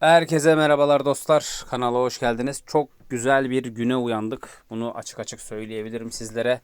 Herkese merhabalar dostlar. Kanala hoş geldiniz. Çok güzel bir güne uyandık. Bunu açık açık söyleyebilirim sizlere.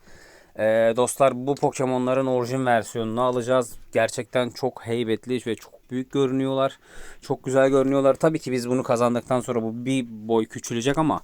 Ee, dostlar bu Pokemon'ların orijin versiyonunu alacağız. Gerçekten çok heybetli ve çok büyük görünüyorlar. Çok güzel görünüyorlar. Tabii ki biz bunu kazandıktan sonra bu bir boy küçülecek ama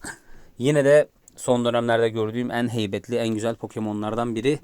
yine de son dönemlerde gördüğüm en heybetli, en güzel Pokemon'lardan biri.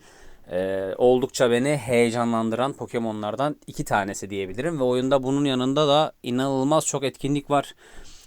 Ee, oldukça beni heyecanlandıran Pokemon'lardan iki tanesi diyebilirim. Ve oyunda bunun yanında da inanılmaz çok etkinlik var.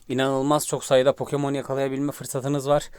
İnanılmaz çok sayıda Pokemon yakalayabilme fırsatınız var.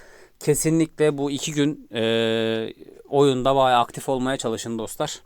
Kesinlikle bu iki gün e, oyunda bayağı aktif olmaya çalışın dostlar.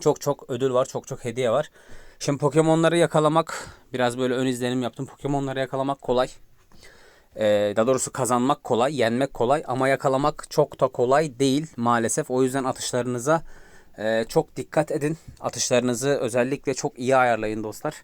Çok çok ödül var, çok çok hediye var. Şimdi Pokemon'ları yakalamak, biraz böyle ön izlenim yaptım. Pokemon'ları yakalamak kolay. Ee, daha doğrusu kazanmak kolay, yenmek kolay ama yakalamak çok da kolay değil maalesef. O yüzden atışlarınıza e, çok dikkat edin. Atışlarınızı özellikle çok iyi ayarlayın dostlar.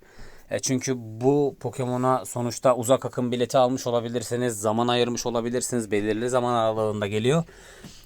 E, çünkü bu Pokemon'a sonuçta uzak akım bileti almış olabilirsiniz, zaman ayırmış olabilirsiniz. Belirli zaman aralığında geliyor.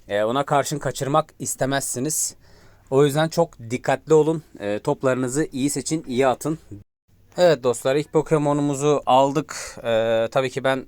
E, ona karşın kaçırmak istemezsiniz. O yüzden çok dikkatli olun. E, toplarınızı iyi seçin, iyi atın. Evet dostlar ilk Pokemon'umuzu aldık. Ee, tabii ki ben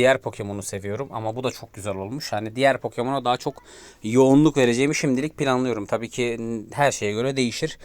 diğer Pokemon'u seviyorum ama bu da çok güzel olmuş. Yani diğer Pokemon'a daha çok yoğunluk vereceğimi şimdilik planlıyorum. Tabii ki her şeye göre değişir.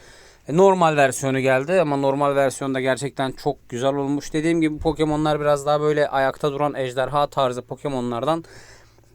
E, Normal versiyonu geldi ama normal versiyonda gerçekten çok güzel olmuş. Dediğim gibi Pokemon'lar biraz daha böyle ayakta duran ejderha tarzı Pokemon'lardan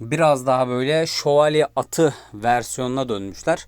biraz daha böyle şövalye atı versiyonuna dönmüşler.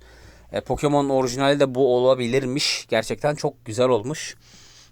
E, Pokemon orijinali de bu olabilirmiş. Gerçekten çok güzel olmuş.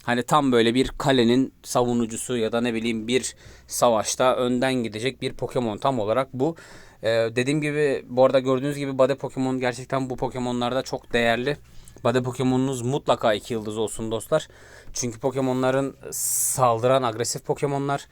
Hani tam böyle bir kalenin savunucusu ya da ne bileyim bir savaşta önden gidecek bir Pokemon tam olarak bu. Ee, dediğim gibi bu arada gördüğünüz gibi Bade Pokemon gerçekten bu Pokemon'larda çok değerli. Bade Pokemon'unuz mutlaka 2 yıldız olsun dostlar. Çünkü Pokemon'ların saldıran agresif Pokemon'lar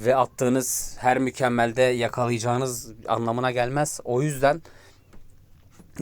ve attığınız her mükemmelde yakalayacağınız anlamına gelmez. O yüzden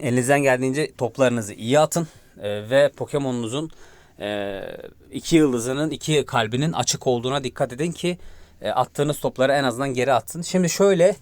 elinizden geldiğince toplarınızı iyi atın Ee, ve Pokemon'unuzun e, iki yıldızının iki kalbinin açık olduğuna dikkat edin ki e, attığınız topları en azından geri atsın. Şimdi şöyle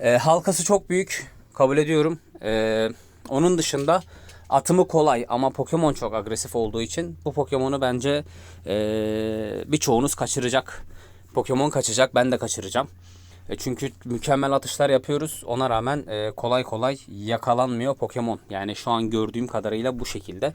e, halkası çok büyük kabul ediyorum. E, onun dışında atımı kolay ama Pokemon çok agresif olduğu için bu Pokemon'u bence e, birçoğunuz kaçıracak. Pokemon kaçacak ben de kaçıracağım. E, çünkü mükemmel atışlar yapıyoruz. Ona rağmen e, kolay kolay yakalanmıyor Pokemon. Yani şu an gördüğüm kadarıyla bu şekilde.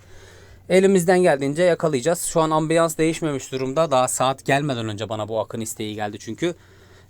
Elimizden geldiğince yakalayacağız. Şu an ambiyans değişmemiş durumda. Daha saat gelmeden önce bana bu akın isteği geldi çünkü.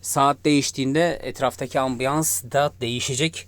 Saat değiştiğinde etraftaki ambiyans da değişecek.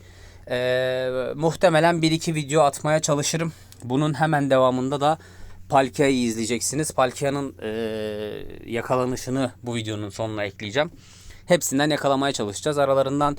Ee, muhtemelen 1-2 video atmaya çalışırım. Bunun hemen devamında da Palkia'yı izleyeceksiniz. Palkia'nın e, yakalanışını bu videonun sonuna ekleyeceğim. Hepsinden yakalamaya çalışacağız. Aralarından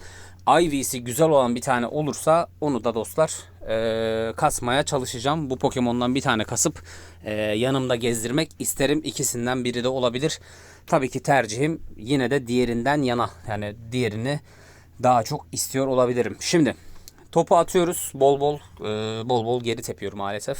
IV'si güzel olan bir tane olursa onu da dostlar e, kasmaya çalışacağım. Bu Pokemon'dan bir tane kasıp e, yanımda gezdirmek isterim. İkisinden biri de olabilir. Tabii ki tercihim yine de diğerinden yana. Yani diğerini daha çok istiyor olabilirim. Şimdi topu atıyoruz. Bol bol e, bol bol geri tepiyor maalesef.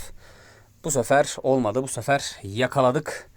Bu sefer olmadı. Bu sefer yakaladık.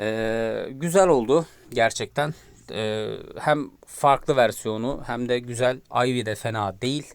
E, güzel oldu gerçekten. E, hem farklı versiyonu hem de güzel. Ivy de fena değil.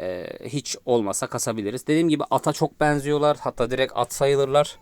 E, hiç olmasa kasabiliriz. Dediğim gibi ata çok benziyorlar. Hatta direkt at sayılırlar.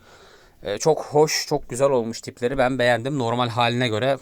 E, çok hoş, çok güzel olmuş tipleri. Ben beğendim. Normal haline göre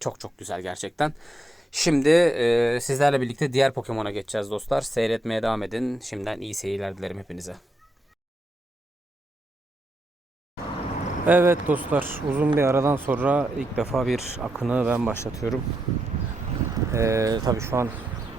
çok çok güzel gerçekten. Şimdi e, sizlerle birlikte diğer Pokemon'a geçeceğiz dostlar. Seyretmeye devam edin. Şimdiden iyi seyirler dilerim hepinize. Evet dostlar uzun bir aradan sonra ilk defa bir akını ben başlatıyorum. Ee, tabii şu an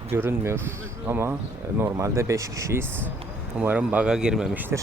görünmüyor ama e, normalde 5 kişiyiz. Umarım bug'a girmemiştir.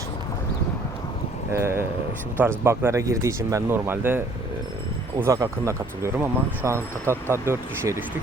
Ee, işte bu tarz bug'lara girdiği için ben normalde e, uzak akınla katılıyorum ama şu an ta, ta, ta 4 kişiye düştük.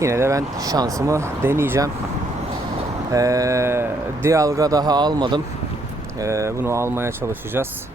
Yine de ben şansımı deneyeceğim. Ee, Dialga daha almadım. Ee, bunu almaya çalışacağız.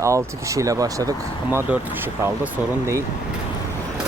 6 kişiyle başladık ama 4 kişi kaldı. Sorun değil.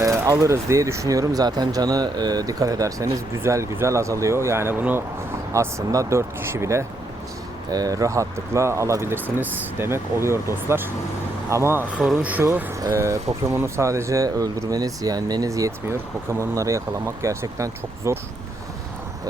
E, alırız diye düşünüyorum. Zaten canı e, dikkat ederseniz güzel güzel azalıyor. Yani bunu aslında 4 kişi bile e, rahatlıkla alabilirsiniz demek oluyor dostlar. Ama sorun şu, e, Pokemon'u sadece öldürmeniz, yenmeniz yetmiyor. Pokemon'ları yakalamak gerçekten çok zor.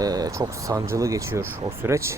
E, çok sancılı geçiyor o süreç.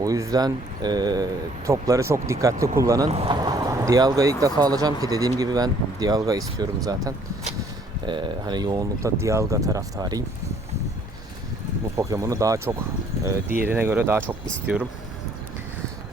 O yüzden e, topları çok dikkatli kullanın. Dialga'yı ilk defa alacağım ki dediğim gibi ben Dialga istiyorum zaten. Ee, hani yoğunlukta Dialga taraftarıyım. Bu Pokemon'u daha çok e, diğerine göre daha çok istiyorum.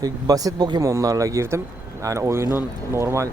E, Basit Pokemon'larla girdim. Yani oyunun normal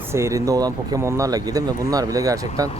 seyrinde olan Pokemon'larla girdim ve bunlar bile gerçekten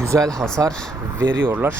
güzel hasar veriyorlar.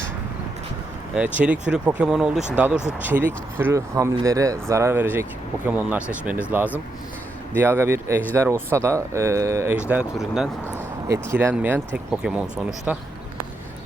E, Çelik türü Pokemon olduğu için daha doğrusu çelik türü hamlelere zarar verecek Pokemon'lar seçmeniz lazım. Dialga bir ejder olsa da e, ejder türünden etkilenmeyen tek Pokemon sonuçta.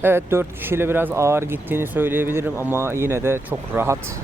Evet 4 kişiyle biraz ağır gittiğini söyleyebilirim ama yine de çok rahat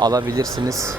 alabilirsiniz.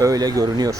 Öyle görünüyor.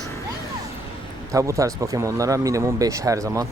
Tabi bu tarz Pokemon'lara minimum 5 her zaman.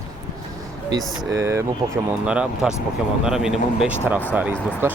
Biz e, bu Pokemon'lara, bu tarz Pokemon'lara minimum 5 taraftarıyız dostlar.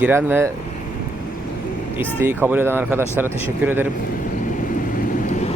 Giren ve isteği kabul eden arkadaşlara teşekkür ederim.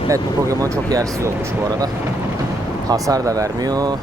Evet bu Pokemon çok yersiz olmuş bu arada. Hasar da vermiyor.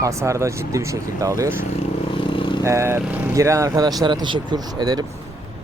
Hasar da ciddi bir şekilde alıyor. Ee, giren arkadaşlara teşekkür ederim.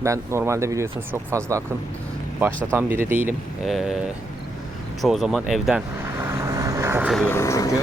Ben normalde biliyorsunuz çok fazla akın başlatan biri değilim. Ee, çoğu zaman evden katılıyorum çünkü.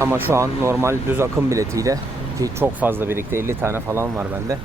Ama şu an normal düz akım biletiyle ki çok fazla birlikte 50 tane falan var bende.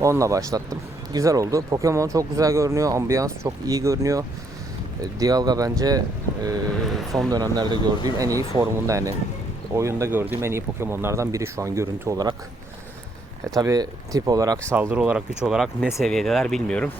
Onunla başlattım. Güzel oldu. Pokemon çok güzel görünüyor. Ambiyans çok iyi görünüyor. E, Dialga bence e, son dönemlerde gördüğüm en iyi formunda yani oyunda gördüğüm en iyi Pokemon'lardan biri şu an görüntü olarak. E, tabi tip olarak, saldırı olarak, güç olarak ne seviyedeler bilmiyorum.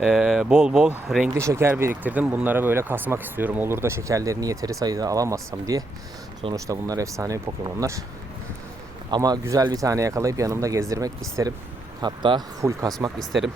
E, bol bol renkli şeker biriktirdim. Bunlara böyle kasmak istiyorum. Olur da şekerlerini yeteri sayıda alamazsam diye. Sonuçta bunlar efsane Pokemon'lar. Ama güzel bir tane yakalayıp yanımda gezdirmek isterim. Hatta full kasmak isterim.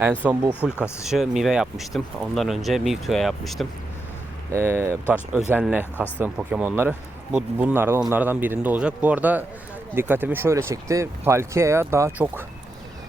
En son bu full kasışı Mive yapmıştım. Ondan önce Mewtwo'ya yapmıştım. Ee, bu tarz özenle kastığım Pokemon'ları. Bu, bunlar da onlardan birinde olacak. Bu arada dikkatimi şöyle çekti. Palkia'ya daha çok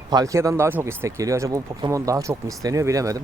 Palkia'dan daha çok istek geliyor. Acaba bu Pokemon daha çok mu isteniyor bilemedim.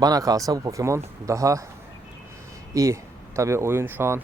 Bana kalsa bu Pokemon daha iyi. Tabi oyun şu an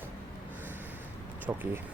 çok iyi.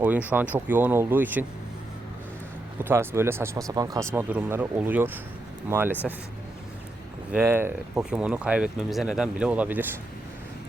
Oyun şu an çok yoğun olduğu için bu tarz böyle saçma sapan kasma durumları oluyor maalesef. Ve Pokemon'u kaybetmemize neden bile olabilir.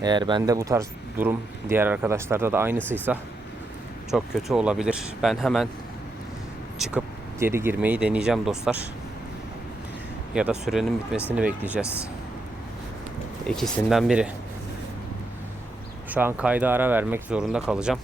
Eğer bende bu tarz durum diğer arkadaşlarda da aynısıysa çok kötü olabilir. Ben hemen çıkıp geri girmeyi deneyeceğim dostlar. Ya da sürenin bitmesini bekleyeceğiz. İkisinden biri. Şu an kayda ara vermek zorunda kalacağım.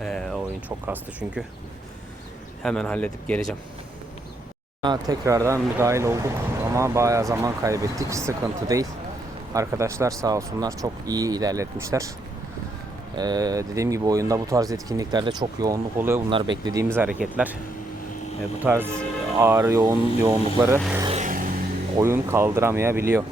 Ee, oyun çok kastı çünkü. Hemen halledip geleceğim. Ha, tekrardan müdahil olduk ama bayağı zaman kaybettik. Sıkıntı değil. Arkadaşlar sağ olsunlar çok iyi ilerletmişler. Ee, dediğim gibi oyunda bu tarz etkinliklerde çok yoğunluk oluyor. Bunlar beklediğimiz hareketler. Ee, bu tarz ağır yoğun yoğunlukları oyun kaldıramayabiliyor.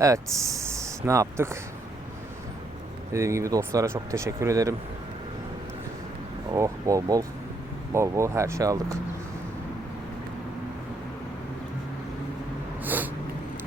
Evet, ne yaptık? Dediğim gibi dostlara çok teşekkür ederim. Oh bol bol bol bol her şey aldık.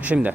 Şimdi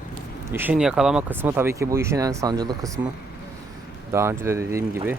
işin yakalama kısmı tabii ki bu işin en sancılı kısmı. Daha önce de dediğim gibi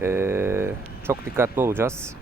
ee, çok dikkatli olacağız.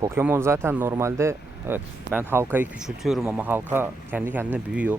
Pokemon zaten normalde evet ben halkayı küçültüyorum ama halka kendi kendine büyüyor.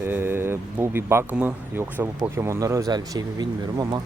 Ee, bu bir bug mı yoksa bu Pokemon'lara özel bir şey mi bilmiyorum ama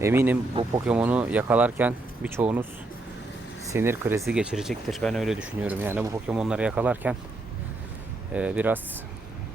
eminim bu Pokemon'u yakalarken birçoğunuz sinir krizi geçirecektir. Ben öyle düşünüyorum. Yani bu Pokemon'ları yakalarken e, biraz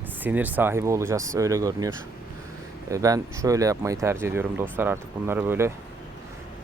sinir sahibi olacağız. Öyle görünüyor. E, ben şöyle yapmayı tercih ediyorum dostlar. Artık bunları böyle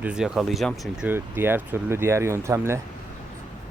düz yakalayacağım. Çünkü diğer türlü diğer yöntemle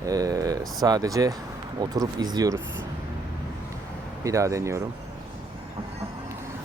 e, sadece oturup izliyoruz. Bir daha deniyorum.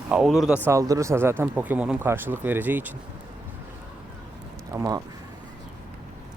Ha, olur da saldırırsa zaten Pokemon'um karşılık vereceği için. Ama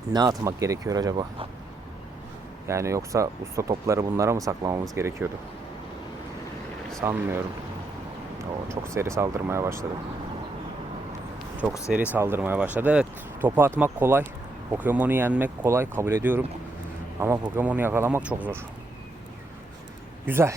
ne atmak gerekiyor acaba? Yani yoksa usta topları bunlara mı saklamamız gerekiyordu? Sanmıyorum. O çok seri saldırmaya başladı. Çok seri saldırmaya başladı. Evet, topu atmak kolay. Pokemon'u yenmek kolay kabul ediyorum. Ama Pokemon'u yakalamak çok zor. Güzel.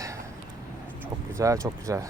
Güzel, çok güzel.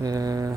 Ee,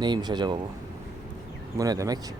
neymiş acaba bu? Bu ne demek?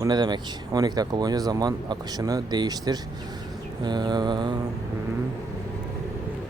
Bu ne demek? 12 dakika boyunca zaman akışını değiştir. Ee,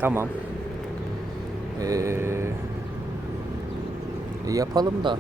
tamam. Ee, yapalım da.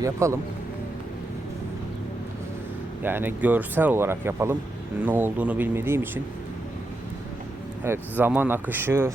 Yapalım. Yani görsel olarak yapalım. Ne olduğunu bilmediğim için. Evet zaman akışı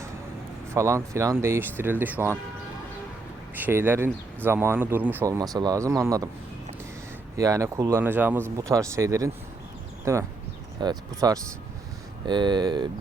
falan filan değiştirildi şu an. Şeylerin zamanı durmuş olması lazım anladım. Yani kullanacağımız bu tarz şeylerin değil mi? Evet bu tarz e,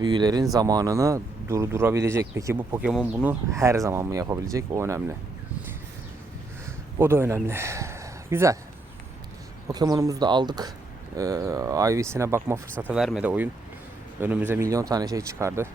büyülerin zamanını durdurabilecek. Peki bu Pokemon bunu her zaman mı yapabilecek? O önemli. O da önemli. Güzel. Pokemon'umuzu da aldık. Ee, Ivy'sine bakma fırsatı vermedi oyun. Önümüze milyon tane şey çıkardı.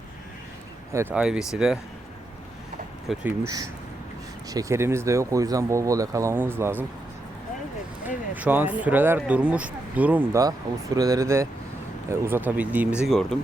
Evet Ivy'si de kötüymüş. Şekerimiz de yok o yüzden bol bol yakalamamız lazım. Evet, evet. Şu an Yani süreler o- durmuş durumda. O süreleri de e, uzatabildiğimizi gördüm.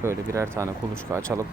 Şöyle birer tane kuluçka açalım.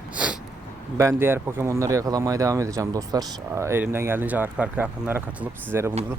Ben diğer Pokemon'ları yakalamaya devam edeceğim dostlar. Elimden geldiğince arka arkaya akınlara katılıp sizlere bunları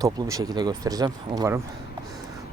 toplu bir şekilde göstereceğim. Umarım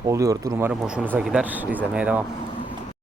oluyordur. Umarım hoşunuza gider. İzlemeye devam.